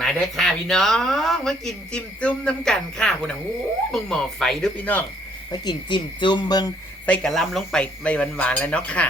มาได้อค่ะพี่น้อง มากินจิ้มจุ้มน้ำกันค่ะคุณอะโอ้เบิ่งหม้อไฟเด้วยพี่น้อง มากินจิ้มจุ้มเบิ่งใส่กระหลำลงไปใบหวานๆแล้วเนาะค่ะ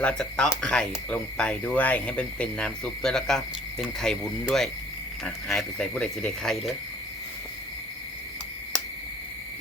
เราจะเตาะไข่ลงไปด้วยให้เป็นเป็นน้ำซุปด้วยแล้วก็เป็นไข่วุ้นด้วย อะหายไปใส่ผู้ใดจะได้ไข่เด้อ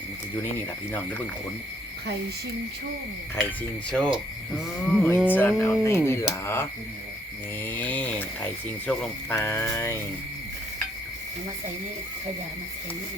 มันจะอยู่ในนี่แหละพี่น้องเดี๋ยวเบิ่งขนไข่ชิงโชคไข่ชิงโชคโอ้ยเชิญเอาในด้วยเหรอ นี่ไข่ชิงโชคลงไป เอามาใส่นี่ขยะมาใส่นี่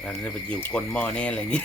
เราจะไปอยู่ก้นหม้อแน่เลยนี่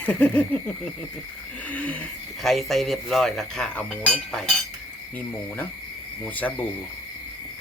ไข่ใส่เรียบร้อยแล้วค่ะ เอาหมูลงไป มีหมูเนาะ หมูชาบู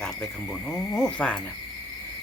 กาดไปข้างบน โอ้ฝ่าน่ะ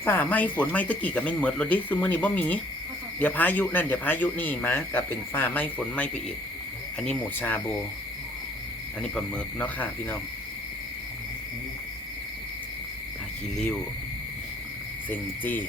ฝ่าไหม้ฝนไหม้ตะกี้กับเม่นเหมิดรถดิซูมือนี่บ่มี เดี๋ยวพายุนั่นเดี๋ยวพายุนี่มากับเป็นฝ้าไหม้ฝนไหม้ไปอีก อันนี้หมูชาบู อันนี้ปลาหมึกเนาะค่ะ พี่น้องปลาคิริวเซงจี้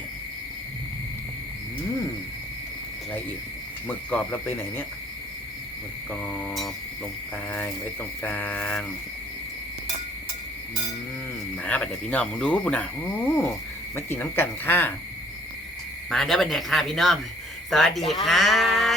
อืม อะไรอีกหมึกกรอบเราไปไหนเนี่ยหมึกกรอบลงไปไว้ตรงกลางอืมมาบัดเดี๋ยวพี่น้องมึงดูปุ่นน่ะโอ้มากินน้ำกันค่ะ มาเด้อบัดเนี่ยค่ะพี่น้อง สวัสดีค่ะ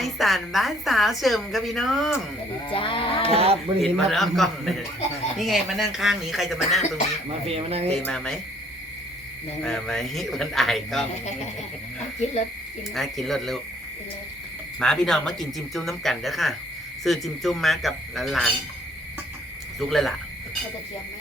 อีสานบ้านสาวเฉิมครับพี่น้องสวัสดีจ้าครับบริเห็เห็นนมามาแล้วกล้องเนี่ยนี่ไงมานั่งข้างนี้ใครจะมานั่งตรงนี้มาเฟียมานั่งเตนี่มาไหมไหนมาไหมมันอายกล้องกินรถกินรน่าถกินรสเร็วกินรถ มาพี่น้องมากินจิ้มจุ้มน้ำกันเด้อค่ะ ซื้อจิ้มจุ้มมากับหลานๆลุกเลยล่ะเขาจะเทียมไหม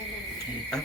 นั่น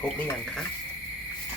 ครบหรือยังคะ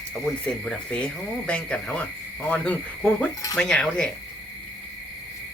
เอาบุญเซนบุญอะเฟ้โอ้แบ่งกันเขาอะพอหนึ่งโอ้ยไม่หยาวเท่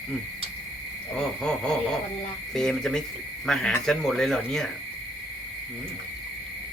อืมโอ้โหโหโหคนละเฟย์มันจะไม่มาหาฉันหมดเลยเหรอเนี่ยอืม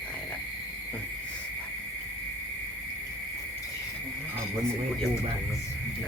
ตายละอืม เอามันสิพูดเดียวตรงๆ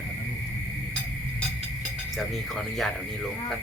เดี๋ยวนี้ขออนุญาตเอานี้ลงกัน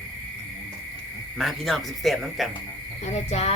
มาพี่น้องสิบเศษน้ำกันมาเลยจ้า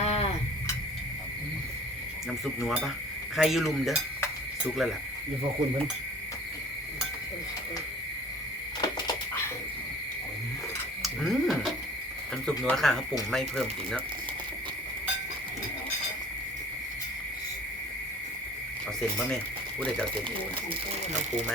น้ำซุปนัวปะใครอยูลุมเด้อซุกแล้วล่ะเดี๋ยวพอคุณเพิ่นอืมน้ำซุปนัวค่ะเขาปรุงไม่เพิ่มอีกเนาะเอาเส้นป่ะแม่ พูดเลยจะเอาเส้นอีกปูของปูเอาปูไหม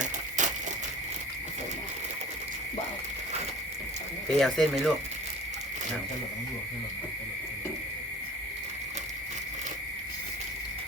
บ่เอาเฟยเอาเส้นไหมลูก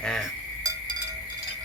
อ่า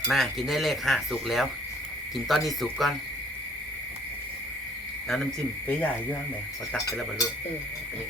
มากินได้เลยค่ะสุกแล้ว กินตอนนี้สุกก่อนแล้วน้ำจิ้มเฟย์ใหญ่ย่างไหนพอตักไปแล้วบรรลุเออ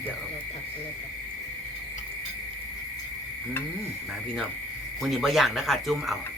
เดี๋ยวเราตักเลยอืมมาพี่น้องวันนี้บ่อย่างนะคะจุ่มเอา อืม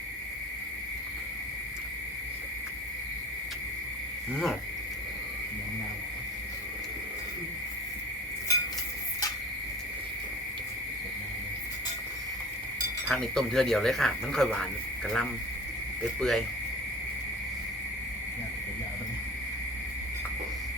พักในต้มเทือเดียวเลยค่ะ มันค่อยหวานกระลำไปเปื่อย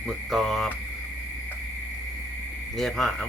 หมึกกรอบเนี่ยพ่อเอา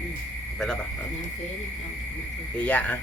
อืมไปแล้วแบบเอาน้ำเฟนี่เอามาเฟพี่ยะอะ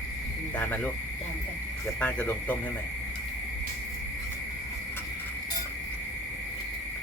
จานมาลูกจานไปเดี๋ยวป้าจะลงต้มให้ใหม่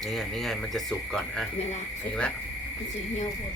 นี่ไงนี่ไงมันจะสุกก่อนอะไม่ละอีกแล้วมันสีเหี่ยวหมด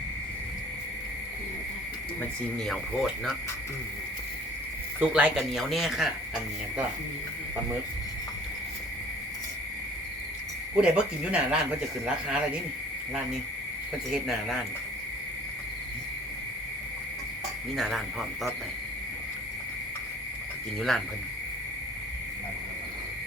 เหี่ยวได้มันสีเหนียวโพดเนาะสุกไรกับเหนียวเนี่ยค่ะ อันนี้ก็ปลาหมึกผู้ใดบ่กินอยู่หน้าร้านเพิ่นจะขึ้นราคาอะไรนี่นี่ร้านนี้เพิ่นจะเฮ็ดหน้าร้านมีหน้าร้านพร้อมตอดไปกินอยู่ร้านเพิ่น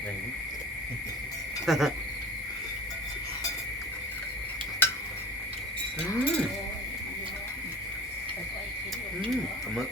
เงิ อืมอืมปลาหมึก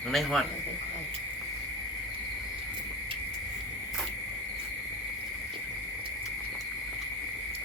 ข้างในฮอด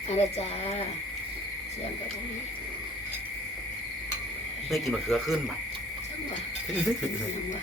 อะไรจ้าเสียงกระทุ้งไม่กินมะเขือขึ้นบ่ะช่างวะช่างวะ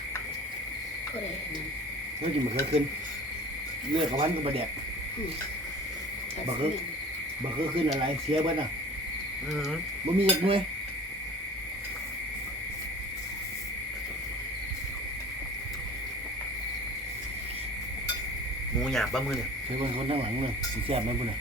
ก็เลยนั่นเมื่อกี้มันเคยขึ้นเลือดกับวันกับประแดก บักเอิ้บ่เคยขึ้นอะไร เสียเบิดอะอืม บ่มีอยากหน่วยหมูหยาบบ้ามือเนี่ยเดี๋ยวเบิ่งคนข้งหลังเลยสิแซ่บแม่นบ่น่ะ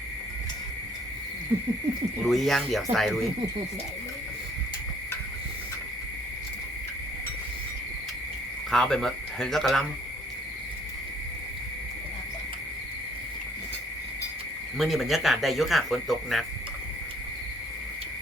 ลุยย่างเดี่ยวใส่ลุยข้าวไปเมื่อเห็นรักกะลำเมื่อนี้บรรยากาศได้ยุค่ะฝนตกหนัก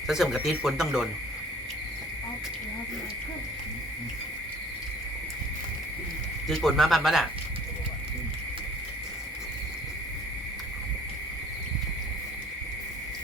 ถ้าเสริมกระติดฝนต้องโดนเอาแล้วเดี๋ยวขึ้นจีฝนมาบ้านบ้านอะ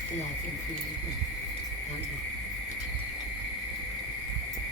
เวลาสิ้นปีทำดู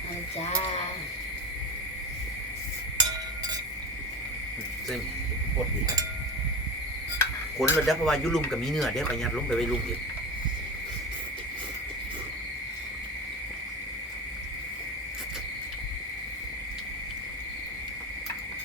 เอาจ้าซึ่งปวดดีครับขนเลยได้เพราะว่ายุลุมกับมีเนื้อเดี๋ยวขยัดลงไปไว้ลุมอีก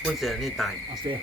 คุณเสือนี่ตาย เอาเสีย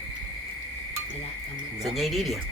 เวลาทำเสือใหญ่ดีเดียว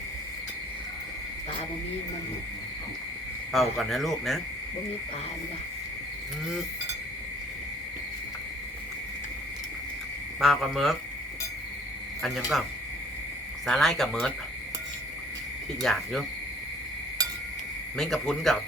ปลาบ่มีมันเป่าก่อนนะลูกนะบ่มีปลามันบ่อืมปลากับเมิร์กอันยังก็สาไลายกับเมิร์กที่อยากอยู่เม้งกับพุ้นกับ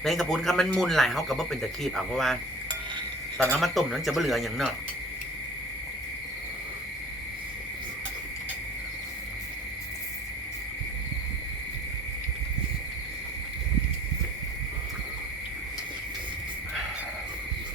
เม้งกับพุ้นครับมันมุนหลายเขากับว่าเป็นตะคีบเอาเพราะว่า ตอนนั้นมาต้มนั้นจะไม่เหลืออย่างเนาะ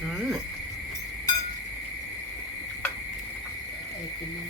อืม ไอ้กินมัน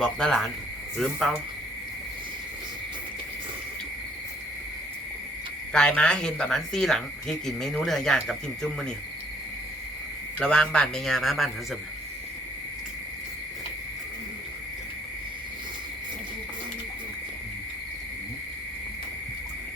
บอกตาหลานลืมเปล่ากายม้าเห็นประมาณซี่หลัง ที่กินเมนูเนื้อย่างกับทิมจุ่มมาเนี่ยระหว่างบ้านแม่ยามาบ้านทันสม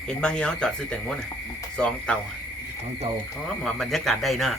เห็นบ้าเฮียวจอดซื้อแตงโมน่ะสองเตาของเตาอ๋อหมอบรรยากาศได้เนาะ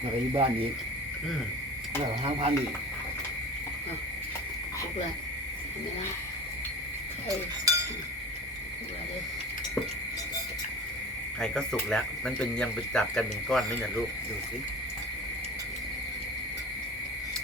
แล้วก็ที่บ้านอีกอืมแล้วก็ทางพันอีกทุ กเลยทำไมล่ะไอ้ทุกเลยไข่ก็สุกแล้ว มันเป็นยังเป็นจับกันเป็นก้อนไหมเนี่ยลูก ดูสิ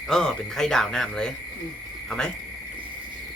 เออ เป็นไข่ดาวน้ำเลยอืมเอาไหม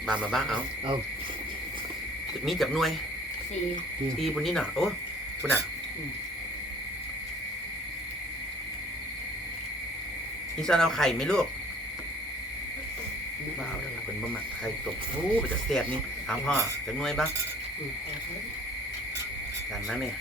บางมาบ้างเอาเอามีจับหน่วยสี่ทีบนนี้หน่อยโอ้คุณอะอืมนี่ซอนเอาไข่ไหมลูก ว้าวแล้วเป็นบะหมักไข่ตกโอ้ไปจะเสียบนี่เอาพ่อจับหน่วยบ้างอืมเอาเถอะกันนะเนี่ย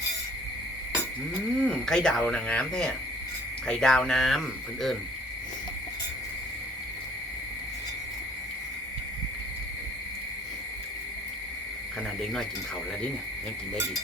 อืมไข่ดาวนะงามแท้ไข่ดาวน้ำเพิ่นเอิญขนาดเด็กน้อยกินเข่าแล้วดิเนี่ยยังกินได้อีก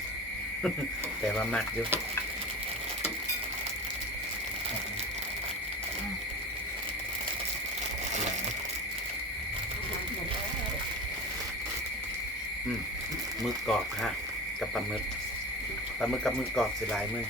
แต่ว่ามักอยู่ หมึ กกรอบค่ะ กับปลาหมึกปลาหมึกกับหมึกกรอบเสียลายมือ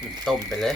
อืมต้มไปเลย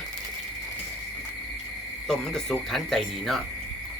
ต้มมันก็สุกทันใจดีเนาะ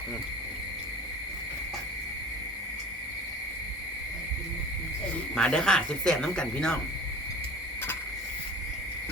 อืมมาเด้อค่ะเสียบๆน้ำกันพี่น้อง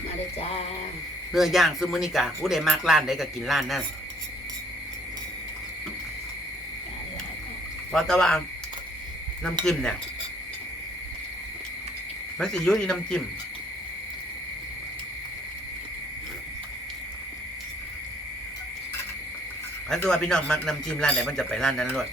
มาเลยจ้า เนื้อย่างซึมือนิกาผู้ใดมากร้านใดก็กินร้านนั่นเพราะแต่ว่า น้ำจิ้มเนี่ยมันสิยุ่ที่น้ำจิ้มอันตัวาพี่น้องมักน้ำจิ้มร้านไหนมันจะไปร้านนั้นเลย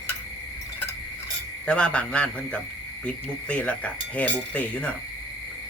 แต่ว่าบางร้านเพิ่นกับปิดบุฟเฟ่แล้วกับแห่บุฟเฟ่อยู่เนาะ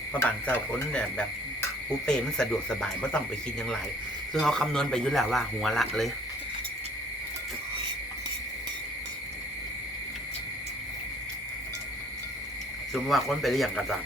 เพราะบางเจ้าคนเนี่ยแบบบุฟเฟ่มันสะดวกสบายไม่ต้องไปคิดยังไรคือเขาคำนวณไปอยู่แล้วว่าหัวละเลย สมมติว่าคนไปเรียงกันจัง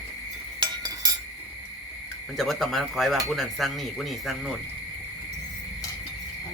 มันจะว่าต้องมาคอยว่าผู้นั้นสร้างนี่ผู้นี้สร้างนู่น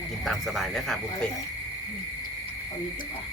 กินตามสบายเลยค่ะบุฟเฟ่ต์เอานี้ดีกว่า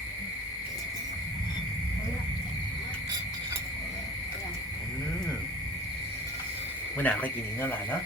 อืมมื่อหนาค่อยกินอีกเท่าไหร่เนาะ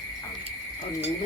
เอาหนูไหม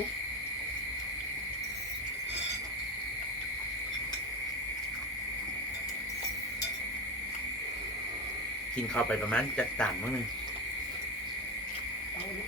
กินเข้าไปประมาณจะต่างมั้งหนึงเอาหนู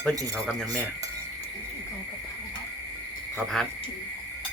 เพิ่นกินเขาวกำยังแม่เขากระเพราเขาวพัด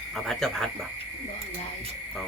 เขาวพัดจะพัดบ่บ่ยายอ๋อ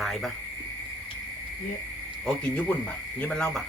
ลายปะเยอะโอ้กินญี่ปุ่นปะกินมันเล่าปะ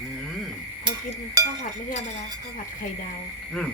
อืม เขากินกินข้าวผัดไม่ใช่ธรรมดาข้าวผัดไข่ดาวอืม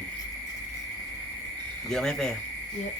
เยอะไหมเฟยเยอะ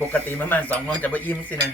ปกติประมาณสองวันจะไปอิ่มสินะ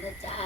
แล้วจ้า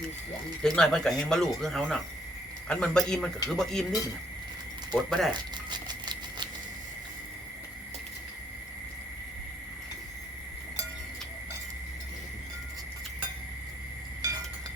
มีเสียงเด็กน้อยมันก็แหงบะลูคือเฮาเนาะอั นมันบะอิ่มมันก็คือบะอิ่มนิดนี่ยอดบ่ได้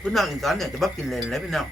พี่น้องอีกตอนเนี่ยจะบ่กินเลนเลยพี่น้อง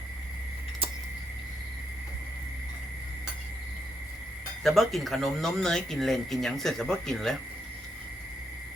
จะบ่กินขนมนมเนยกินเลนกินหยังเสร็จจะบ่กินเลย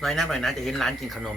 น้อยนักหน่อยนะจะเห็นร้านกินขนม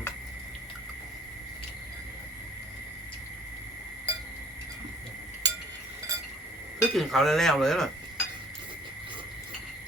คือกินเขาวแล้วๆเลยเหรอ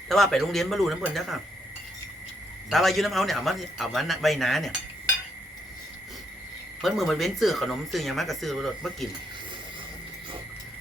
แต่ว่าไปโรงเรียนบรรลุน้ำเพิ่นนะค่ะแต่ว่าอยูน้ำเอาเนี่ยเอามาเอามาใบหนาเนี่ยเพิ่นมือมันเว้นซื้อขนมซื้อหยังมากก็ซื้อรถมากิน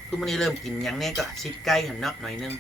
คือมันนี้เริ่มกินหยังเนี่ยก็ชิดใกล้หันเนาะหน่อยนึง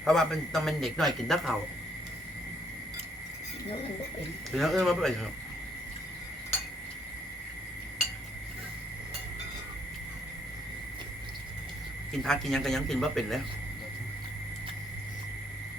เพราะว่าเป็นต้องเป็นเด็กหน่อยกินแตะเขาเนื้อมันก็เป็นหรือเออมาไปเถอะ กินพักกินยังก็ยังกินว่าเป็นแล้ว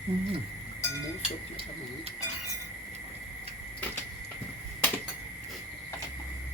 หมูสุกในสมอง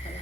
อะไร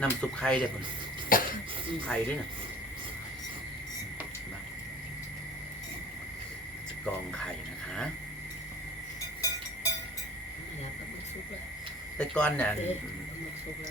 น้ำซุปไข่เด็ดผมไข่ด้วยนะกองไข่นะคะ แล้วก็มันสุก แล้วแต่ก้อนเนี่ย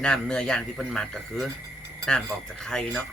น้ำเนื้อย่างที่เพิ่นหมักก็คือน้ำออกจากไข่เนาะ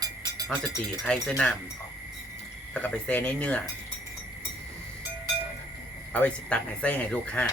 เขาจะตีไข่ใส่น้ำออกแล้วก็ไปเซในเนื้อ เอาไปตักให้ใส่ให้ลูกค้า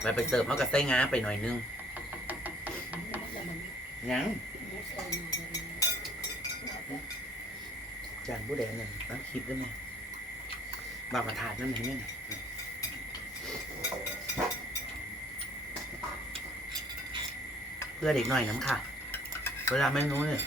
ไปไปเสิร์ฟเขาก็ใส่งาไปหน่อยนึงยังจานผู้แดงเนี่ยน้ำคลิปด้วยไหมบางกระถาดนั่นเห็นไหมเนี่ย เพื่อเด็กหน่อยน้ำค่ะ เวลาไม่นู้นเนี่ย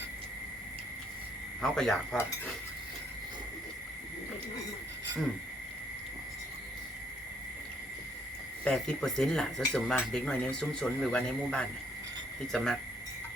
เขาก็อยากพอดอืมแปดสิบเปอร์เซ็นต์ละซะส่วนมาเด็กหน่อยในซุ้มชนหรือว่าในหมู่บ้านน่ะที่จะมา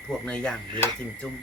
พวกเนื้อย่างหรือจิ้มจุ้ม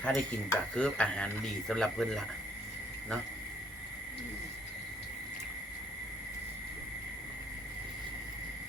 ถ้าได้กินก็คืออาหารดีสำหรับเพื่อนละเนาะ เดี๋ยวรับ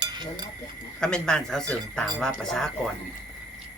แล้วนะ ถ้าเป็นบ้านสาวเสริมตามว่าประชากร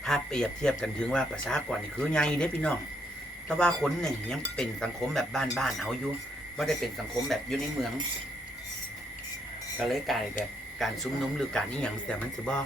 ถ้าเปรียบเทียบกันถึงว่าประชากรนี่คือไงเด้พี่น้อง แต่ว่าคนเนี่ยยังเป็นสังคมแบบบ้านบ้านเขาอยู่ไม่ได้เป็นสังคมแบบอยู่ในเมืองก็เลยกลายแบบการชุมนุมหรือการนี่อย่างแต่มันจะบ่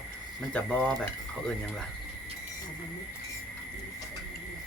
มันจะบ่แบบเขาเอินยังล่ะเอามันไม่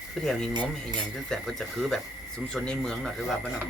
คือแถวนี้งมเห็นอย่างตั้งแต่เพิ่นจะคือแบบชุมชนในเมืองเนาะหรือว่าบ้านเนาะ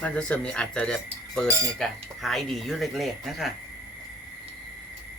บ้านเสริมนี่อาจจะแบบ เปิดเนี่ยกันขายดีอยู่เล็กๆนะคะ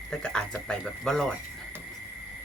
แต่ก็อาจจะไปแบบบลอด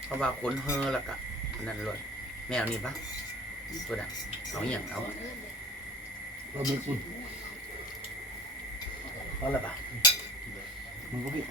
เพราะว่าคนเฮอแล้วก็นั่นเลยแมวนี่ปะตัวดังเอาอหย่างเอาเราไม่กินเพราะอะไรปะมันก็พี่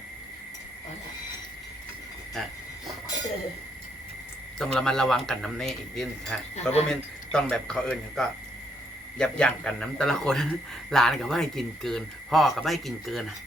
ต้องระมัดระวังกันน้ำแน่อีกนิดนึงค่ะเพราะว่ามันต้องแบบเขาเอิญก็ ยับยั้งกันน้ำแต่ละคนหลานกับว่าให้กินเกิน พ่อกับว่าให้กินเกินอะ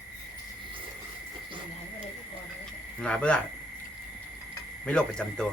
หลานเพื่อไม่โรคประจำตัว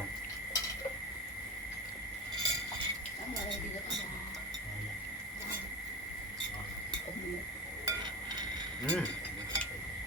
อืม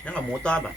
นั่นกับหมูต้อมอะ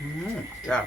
อืมครับ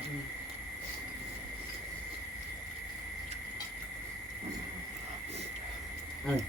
อืม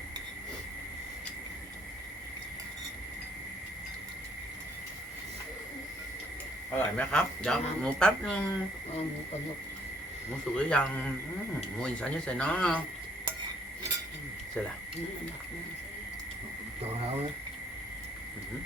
อร่อยไหมครับเดี๋ยวหมูแป๊บนึงเอาหมูกับนกหมูสุกหรือยังอืมหมูอินสันยังใส่เนาะเสร็จละนี่หนักนะต่อเท้าเลยอื้อหือ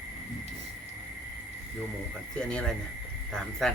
ดูหมูกันเสื้อนี้อะไรเนี่ย สามสั้น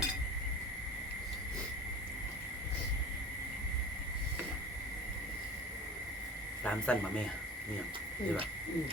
สามสั้นมาแม่เนี่ยใช่ปะอืม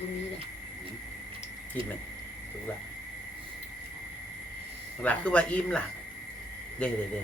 ตรงนี้แหละกินมันรู้ละหลักคือว่าอิ่มหลักเด้เด้เด้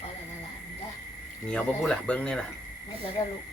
เอาอะไรนั่นล่ะจ้ะเหนียวบ่พูดหลักเบิ้งเนี่ยละไม่จะได้ลูก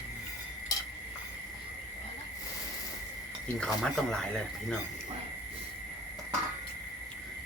กินข้าวมัดต้องหลายเลยพี่น้อง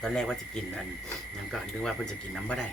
ตอนแรกว่าจะกินอันหยังก่อนนึกว่าเพิ่นจะกินน้ำบ่ได้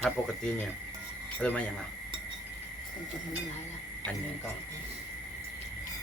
ถ้าปกติเนี่ยเริ่มมาอย่างไรมันจะมีหลายละอันนี้ก็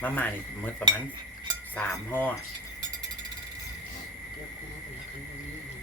มาม่านี่มื้อประมาณสามห่อเดี๋ยวกูเอาไปละกันตรงนี้มัน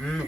อืม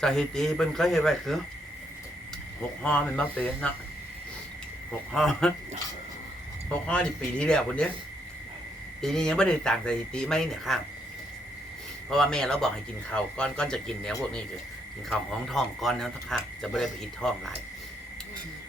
สถิติเพิ่นเคยเฮ็ดไว้คือ หกห่อแมันบ่เปเนาะหกห่อหกห่อนี่ปีที่แล้วคนเนี้ยปีนี้ยังไม่ได้ต่างสถิติไม่เนี่ยข้าง เพราะว่าแม่เราบอกให้กินข้าวก้อนก้อนจะกินเนี้ยพวกนี้คือกินข้าวห้องท้องก้อนนั้นทั้งข้างจะไม่ได้ไปอิดท้องหลาย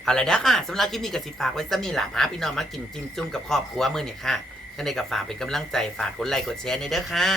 เอาละเด้อค่ะสำหรับคลิปนี้กับสิฝากไว้ซ้ำนี่หล่ะพาพี่น้องมากินจิ้มจุ้มกับครอบครัวมื้อเนี่ยค่ะท่านใดก็ฝากเป็นกำลังใจฝากกดไลค์กดแชร์ในเด้อค่ะ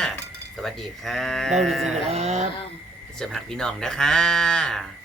สวัสดีค่ะเบาหน่อยสิครับอ้าวเสริมหักพี่น้องนะคะ